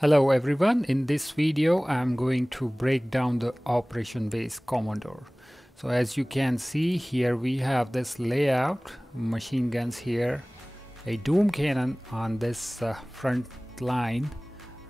Hello everyone, in this video I'm going to break down the operation base Komondor. So as you can see here we have this layout, machine guns here, a doom cannon on this uh, front line,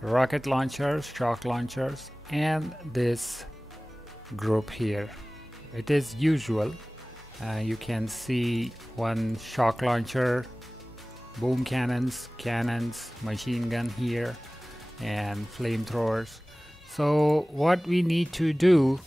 rocket launchers, shock launchers and this group here. It is usual, uh, you can see one shock launcher, boom cannons, cannons, machine gun here and flamethrowers. So what we need to do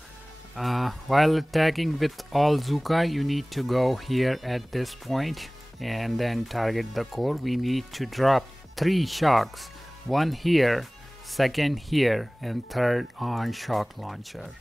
uh, while attacking with all Zooka you need to go here at this point and then target the core. We need to drop three shocks one here second here and third on shock launcher.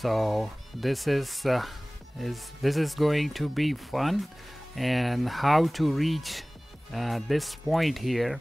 So this is uh, is this is going to be fun. And how to reach uh, this point here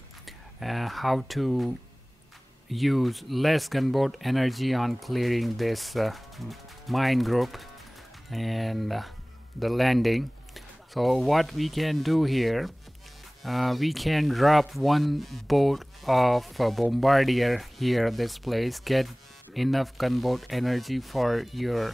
uh, how to use less gunboat energy on clearing this uh, mine group and uh, the landing. So what we can do here uh, we can drop one boat of bombardier here this place get enough gunboat energy for your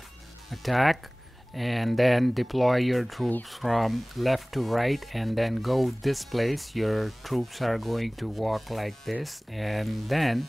attack and then deploy your troops from left to right and then go this place. Your troops are going to walk like this and then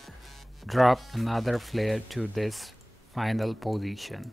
drop another flare to this final position.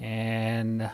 And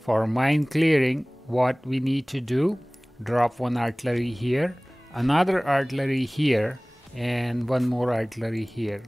for mine clearing what we need to do drop one artillery here another artillery here and one more artillery here.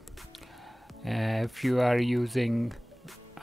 Uh, if you are using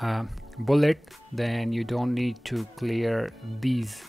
uh, Bullit then you don't need to clear these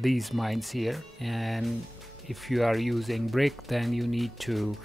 these mines here. And if you are using brick then you need to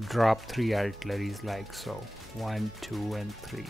drop three artilleries like so. One two and three.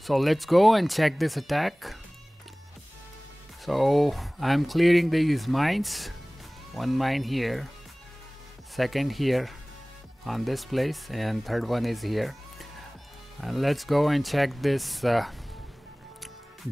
So let's go and check this attack. So I'm clearing these mines. One mine here second here on this place and third one is here. And let's go and check this uh,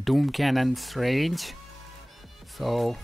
doom cannons range. So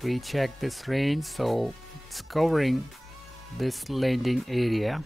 we check this range. So it's covering this landing area.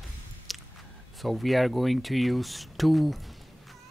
So we are going to use two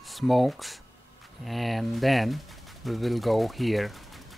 smokes and then we will go here.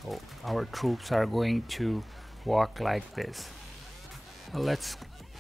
So our troops are going to walk like this. Let's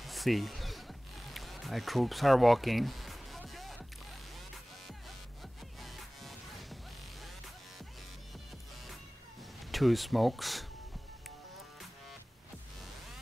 see. My troops are walking. Two smokes.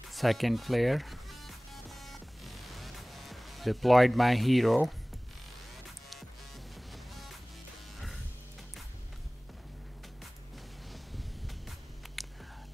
Second flare deployed my hero.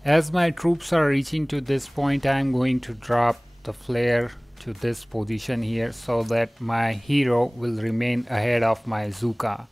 As my troops are reaching to this point I'm going to drop the flare to this position here so that my hero will remain ahead of my Zooka.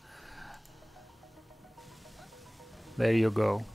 there you go.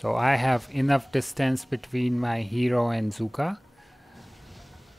So I have enough distance between my hero and Zooka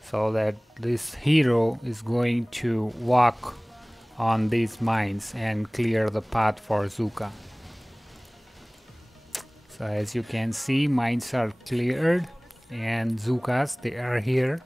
so that this hero is going to walk on these mines and clear the path for Zooka. So as you can see mines are cleared and Zookas they are here.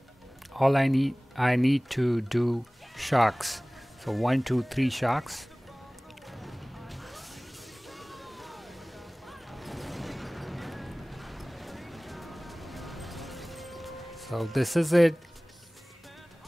All I need I need to do shocks. So one, two, three shocks. So this is it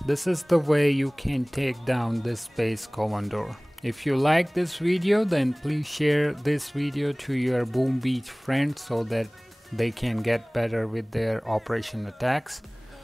this is the way you can take down this Space Komondor. If you like this video then please share this video to your Boom Beach friends so that they can get better with their operation attacks.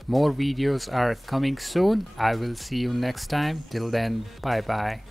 More videos are coming soon. I will see you next time. Till then, bye bye.